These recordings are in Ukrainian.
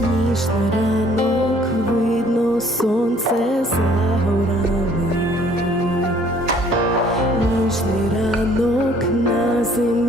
Ніжний ранок видно сонце за горами, ніжний ранок на землі.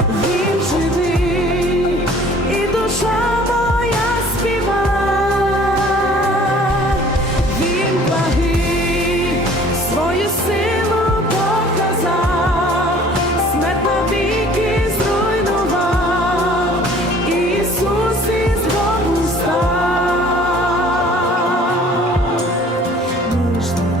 lost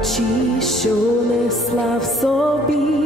Очі, що несла в собі.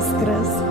воскрес!